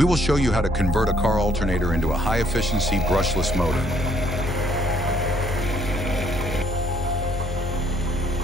We will show you how to convert a car alternator into a high-efficiency brushless motor.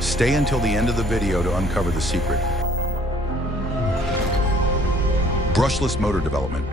Stay until the end of the video to uncover the secret. Brushless motor development.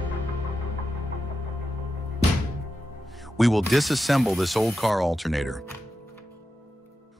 We will disassemble this old car alternator.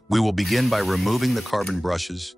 We will begin by removing the carbon brushes.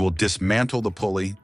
We will dismantle the pulley.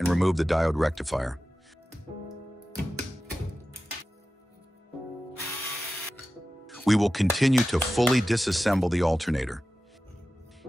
And remove the diode rectifier. We will continue to fully disassemble the alternator.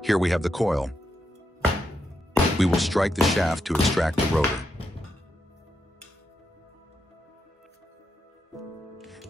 Here we have the coil. We will strike the shaft to extract the rotor.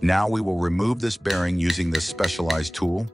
Now we will remove this bearing using this specialized tool.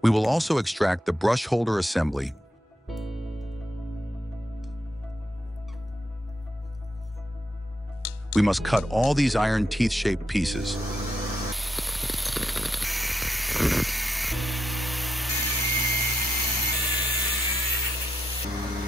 We will also extract the brush holder assembly. We must cut all these iron teeth-shaped pieces.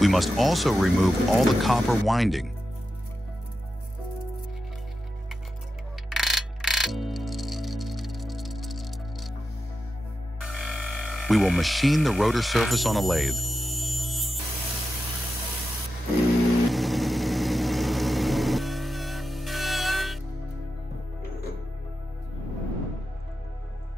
We must also remove all the copper winding. We will machine the rotor surface on a lathe.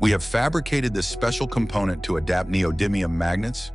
We have fabricated this special component to adapt neodymium magnets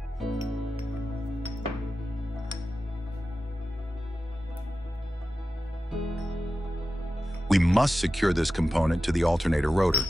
We must secure this component to the alternator rotor.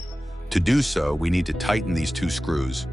To do so, we need to tighten these two screws.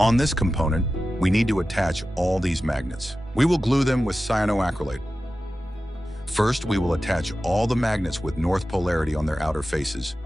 On this component, we need to attach all these magnets. We will glue them with cyanoacrylate. First, we will attach all the magnets with north polarity on their outer faces.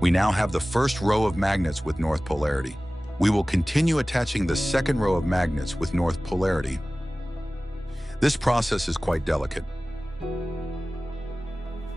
We now have the first row of magnets with north polarity. We will continue attaching the second row of magnets with north polarity. This process is quite delicate.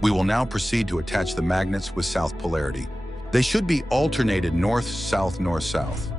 We will now proceed to attach the magnets with south polarity. They should be alternated north-south, north-south.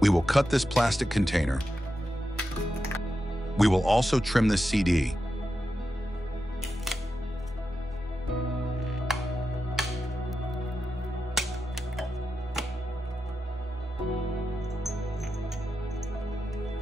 We will cut this plastic container. We will also trim the CD.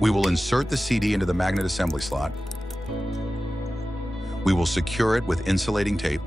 We will insert the CD into the magnet assembly slot. We will secure it with insulating tape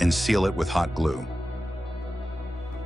and seal it with hot glue.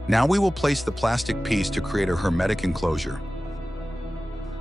Now we will place the plastic piece to create a hermetic enclosure.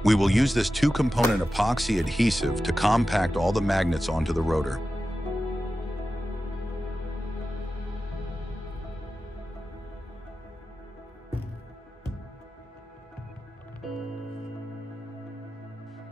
We will use this two-component epoxy adhesive to compact all the magnets onto the rotor.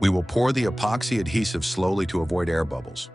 We will pour the epoxy adhesive slowly to avoid air bubbles.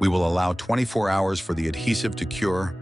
We will allow 24 hours for the adhesive to cure,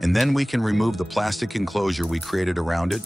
and then we can remove the plastic enclosure we created around it.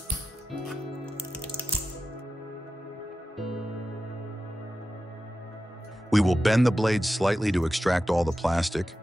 We will bend the blade slightly to extract all the plastic.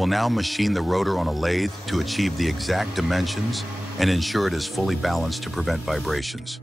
Will now machine the rotor on a lathe to achieve the exact dimensions and ensure it is fully balanced to prevent vibrations.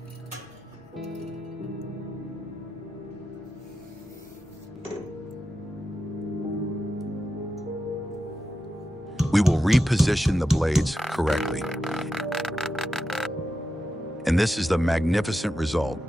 We will reposition the blades correctly. And this is the magnificent result.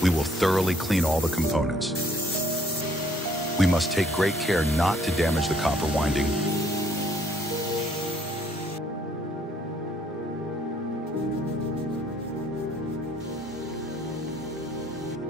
We will thoroughly clean all the components. We must take great care not to damage the copper winding.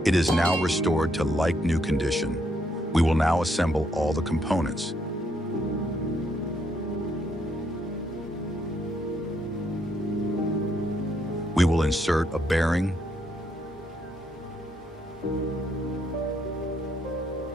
It is now restored to like new condition. We will now assemble all the components. We will insert a bearing,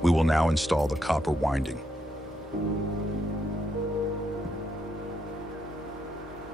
We will now install the copper winding.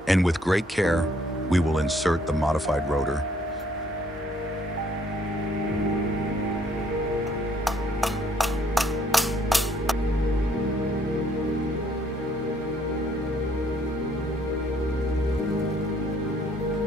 And with great care, we will insert the modified rotor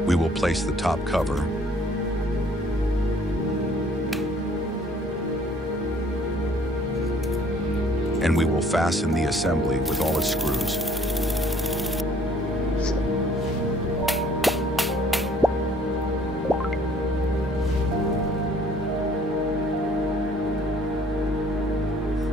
we will place the top cover will fasten the assembly with all its screws.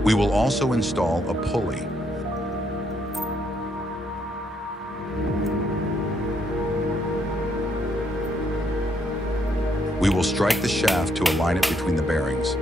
We will also install a pulley We will strike the shaft to align it between the bearings.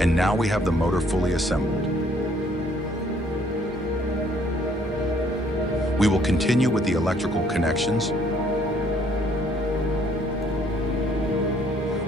And now we have the motor fully assembled. We will continue with the electrical connections.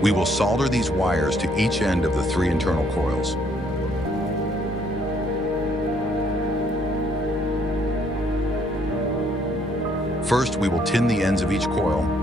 We will solder these wires to each end of the three internal coils. First, we will tin the ends of each coil.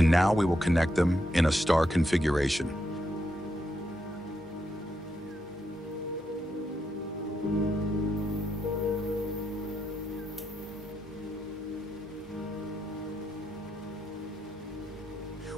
And now we will connect them in a star configuration.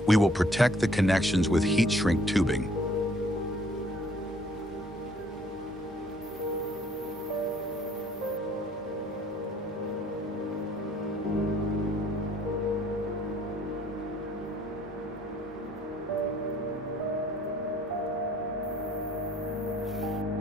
We will protect the connections with heat shrink tubing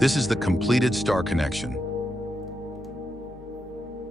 This is the completed star connection.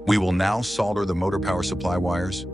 We will now solder the motor power supply wires.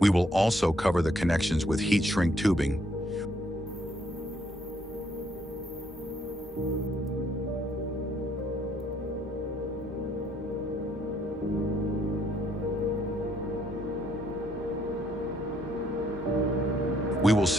We will also cover the connections with heat shrink tubing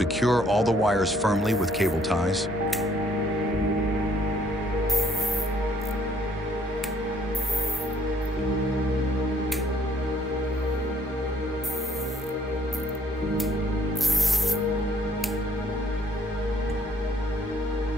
secure all the wires firmly with cable ties.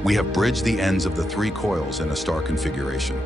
We have bridged the ends of the three coils in a star configuration.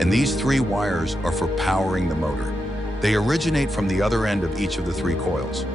And these three wires are for powering the motor. They originate from the other end of each of the three coils.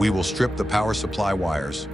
We will strip the power supply wires.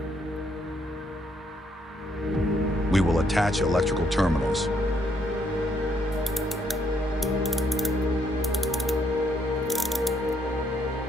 We will attach electrical terminals.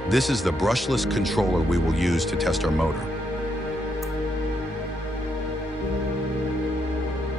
This is the brushless controller we will use to test our motor.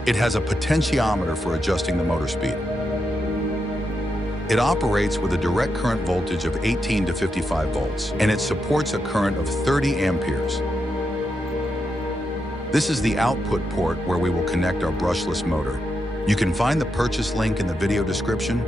It has a potentiometer for adjusting the motor speed. It operates with a direct current voltage of 18 to 55 volts, and it supports a current of 30 amperes. This is the output port where we will connect our brushless motor. You can find the purchase link in the video description.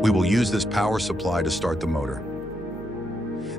We will use this power supply to start the motor.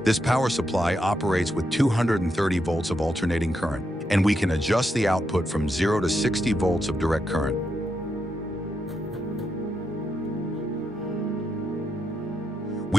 This power supply operates with 230 volts of alternating current, and we can adjust the output from 0 to 60 volts of direct current.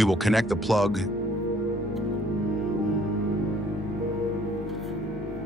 We will connect the plug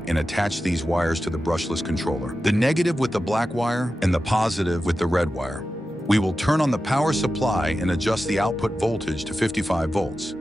and attach these wires to the brushless controller. The negative with the black wire and the positive with the red wire. We will turn on the power supply and adjust the output voltage to 55 volts.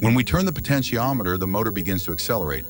When we turn the potentiometer, the motor begins to accelerate.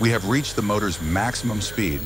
We have reached the motor's maximum speed.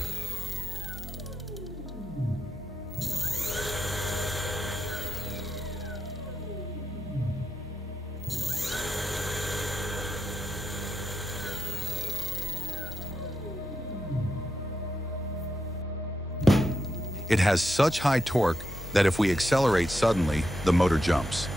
It has such high torque that if we accelerate suddenly, the motor jumps.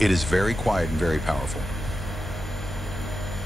It is very quiet and very powerful.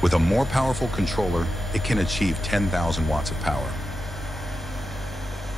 With a more powerful controller, it can achieve 10,000 watts of power.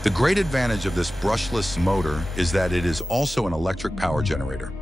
The great advantage of this brushless motor is that it is also an electric power generator.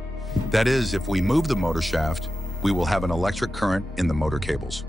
That is, if we move the motor shaft, we will have an electric current in the motor cables.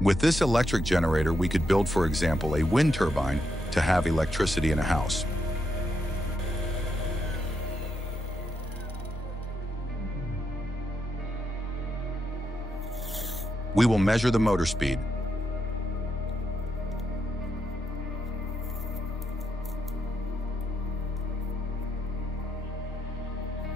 With this electric generator, we could build, for example, a wind turbine to have electricity in a house. We will measure the motor speed.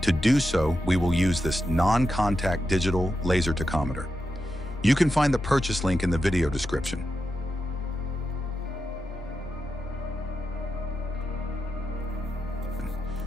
To do so, we will use this non-contact digital laser tachometer. You can find the purchase link in the video description.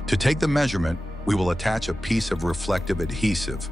To take the measurement, we will attach a piece of reflective adhesive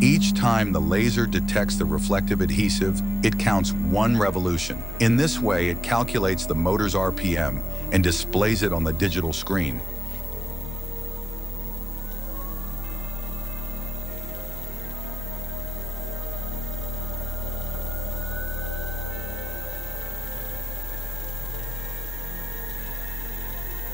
Each time the laser detects the reflective adhesive, it counts one revolution. In this way, it calculates the motor's RPM and displays it on the digital screen.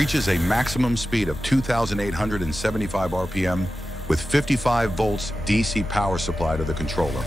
Reaches a maximum speed of 2,875 RPM with 55 volts DC power supply to the controller.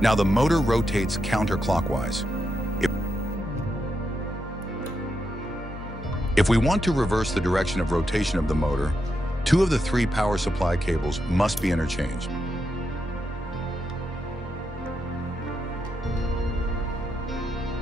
Now the motor rotates counterclockwise. If we want to reverse the direction of rotation of the motor, two of the three power supply cables must be interchanged.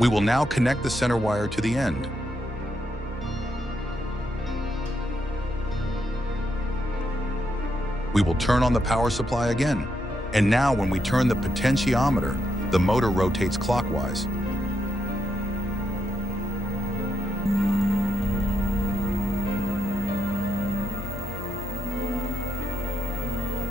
We will now connect the center wire to the end. We will turn on the power supply again. And now when we turn the potentiometer, the motor rotates clockwise.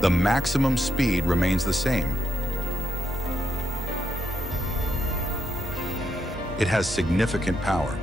The maximum speed remains the same. It has significant power.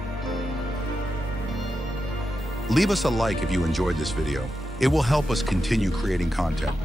Leave us a like if you enjoyed this video. It will help us continue creating content.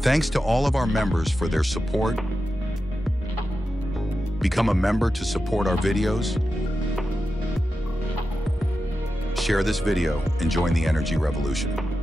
Thanks to all of our members for their support. Become a member to support our videos. Share this video and join the energy revolution.